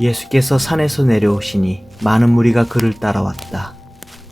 예수께서 산에서 내려오시니 많은 무리가 그를 따라왔다.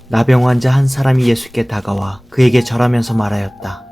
나병 환자 한 사람이 예수께 다가와 그에게 절하면서 말하였다.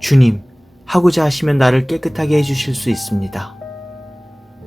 주님, 하고자 하시면 나를 깨끗하게 해주실 수 있습니다.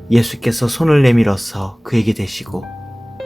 예수께서 손을 내밀어서 그에게 대시고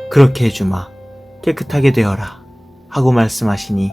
그렇게 해주마 깨끗하게 되어라 하고 말씀하시니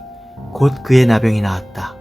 곧 그의 나병이 나았다.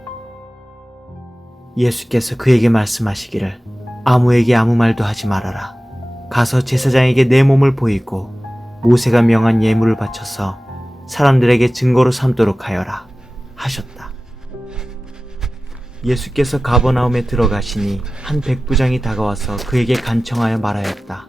예수께서 그에게 말씀하시기를 아무에게 아무 말도 하지 말아라. 가서 제사장에게 내 몸을 보이고 모세가 명한 예물을 바쳐서 사람들에게 증거로 삼도록 하여라 하셨다. 예수께서 가버나움에 들어가시니 한 백부장이 다가와서 그에게 간청하여 말하였다.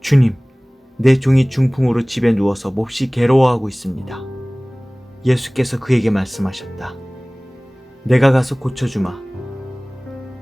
주님, 내 종이 중풍으로 집에 누워서 몹시 괴로워하고 있습니다. 예수께서 그에게 말씀하셨다. 내가 가서 고쳐주마.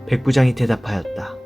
백부장이 대답하였다.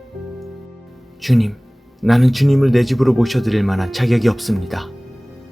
주님, 나는 주님을 내 집으로 모셔드릴 만한 자격이 없습니다.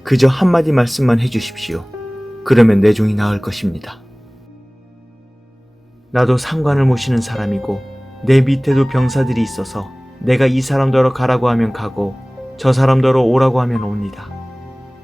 그저 한마디 말씀만 해주십시오. 그러면 내 종이 나을 것입니다. 나도 상관을 모시는 사람이고 내 밑에도 병사들이 있어서 내가 이 사람더러 가라고 하면 가고 저 사람더러 오라고 하면 옵니다.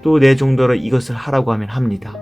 또 내 종더러 이것을 하라고 하면 합니다.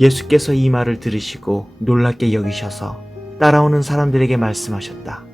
예수께서 이 말을 들으시고 놀랍게 여기셔서 따라오는 사람들에게 말씀하셨다.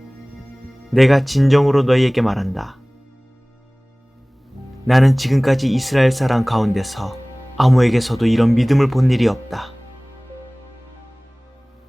내가 진정으로 너희에게 말한다. 나는 지금까지 이스라엘 사람 가운데서 아무에게서도 이런 믿음을 본 일이 없다.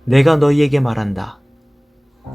내가 너희에게 말한다.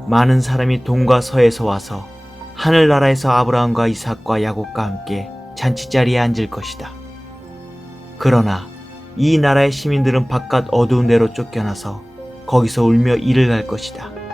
많은 사람이 동과 서에서 와서 하늘나라에서 아브라함과 이삭과 야곱과 함께 잔치자리에 앉을 것이다. 그러나 이 나라의 시민들은 바깥 어두운 데로 쫓겨나서 거기서 울며 이를 갈 것이다.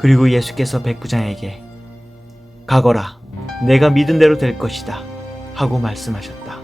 그리고 예수께서 백부장에게 가거라, 내가 믿은 대로 될 것이다. 하고 말씀하셨다.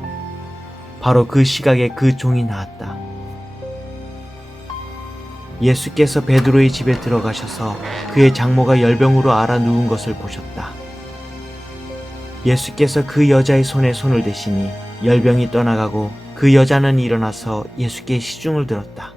바로 그 시각에 그 종이 나왔다. 예수께서 베드로의 집에 들어가셔서 그의 장모가 열병으로 앓아 누운 것을 보셨다. 예수께서 그 여자의 손에 손을 대시니 열병이 떠나가고 그 여자는 일어나서 예수께 시중을 들었다.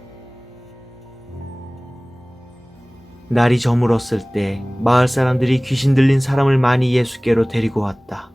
날이 저물었을 때 마을 사람들이 귀신 들린 사람을 많이 예수께로 데리고 왔다.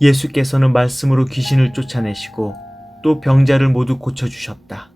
예수께서는 말씀으로 귀신을 쫓아내시고 또 병자를 모두 고쳐주셨다.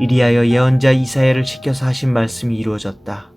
이리하여 예언자 이사야를 시켜서 하신 말씀이 이루어졌다.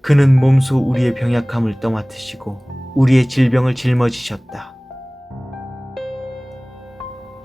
그는 몸소 우리의 병약함을 떠맡으시고 우리의 질병을 짊어지셨다.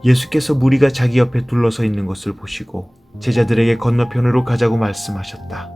예수께서 무리가 자기 옆에 둘러서 있는 것을 보시고 제자들에게 건너편으로 가자고 말씀하셨다.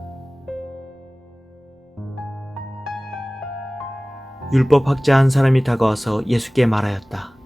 율법 학자 한 사람이 다가와서 예수께 말하였다.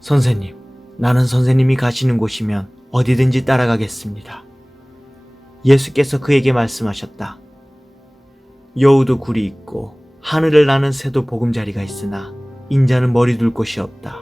선생님, 나는 선생님이 가시는 곳이면 어디든지 따라가겠습니다. 예수께서 그에게 말씀하셨다. 여우도 굴이 있고 하늘을 나는 새도 보금자리가 있으나 인자는 머리 둘 곳이 없다.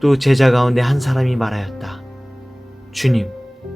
또 제자 가운데 한 사람이 말하였다. 주님,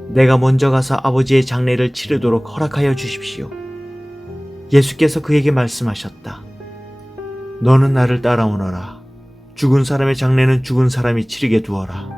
내가 먼저 가서 아버지의 장례를 치르도록 허락하여 주십시오. 예수께서 그에게 말씀하셨다. 너는 나를 따라오너라. 죽은 사람의 장례는 죽은 사람이 치르게 두어라.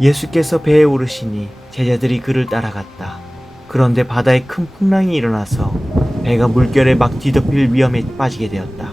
예수께서 배에 오르시니 제자들이 그를 따라갔다. 그런데 바다에 큰 풍랑이 일어나서 배가 물결에 막 뒤덮일 위험에 빠지게 되었다.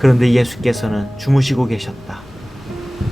그런데 예수께서는 주무시고 계셨다.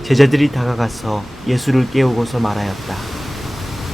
제자들이 다가가서 예수를 깨우고서 말하였다.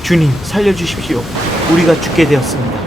주님, 살려주십시오. 우리가 죽게 되었습니다.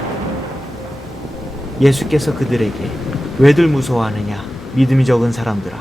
예수께서 그들에게 왜들 무서워하느냐? 믿음이 적은 사람들아.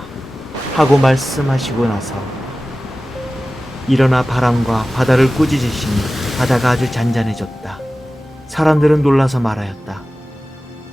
하고 말씀하시고 나서 일어나 바람과 바다를 꾸짖으시니 바다가 아주 잔잔해졌다. 사람들은 놀라서 말하였다.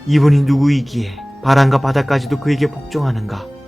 이분이 누구이기에 바람과 바다까지도 그에게 복종하는가?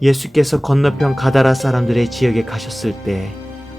예수께서 건너편 가다라 사람들의 지역에 가셨을 때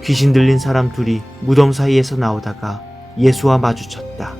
귀신 들린 사람 둘이 무덤 사이에서 나오다가 예수와 마주쳤다.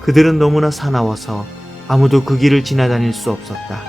그들은 너무나 사나워서 아무도 그 길을 지나다닐 수 없었다.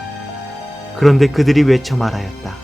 그런데 그들이 외쳐 말하였다.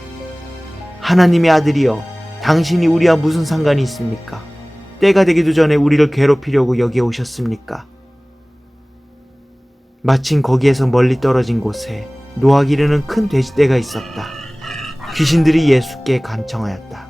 하나님의 아들이여, 당신이 우리와 무슨 상관이 있습니까? 때가 되기도 전에 우리를 괴롭히려고 여기에 오셨습니까? 마침 거기에서 멀리 떨어진 곳에 노아 기르는 큰 돼지떼가 있었다. 귀신들이 예수께 간청하였다.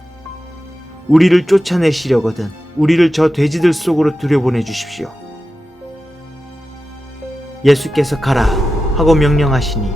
우리를 쫓아내시려거든 우리를 저 돼지들 속으로 들여보내 주십시오. 예수께서 가라 하고 명령하시니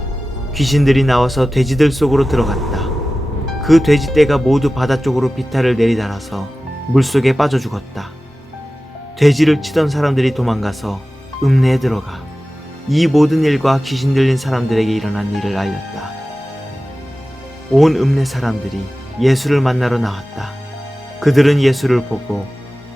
귀신들이 나와서 돼지들 속으로 들어갔다. 그 돼지떼가 모두 바다 쪽으로 비탈을 내리달아서 물속에 빠져 죽었다. 돼지를 치던 사람들이 도망가서 읍내에 들어가 이 모든 일과 귀신 들린 사람들에게 일어난 일을 알렸다. 온 읍내 사람들이 예수를 만나러 나왔다. 그들은 예수를 보고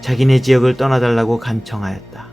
자기네 지역을 떠나달라고 간청하였다.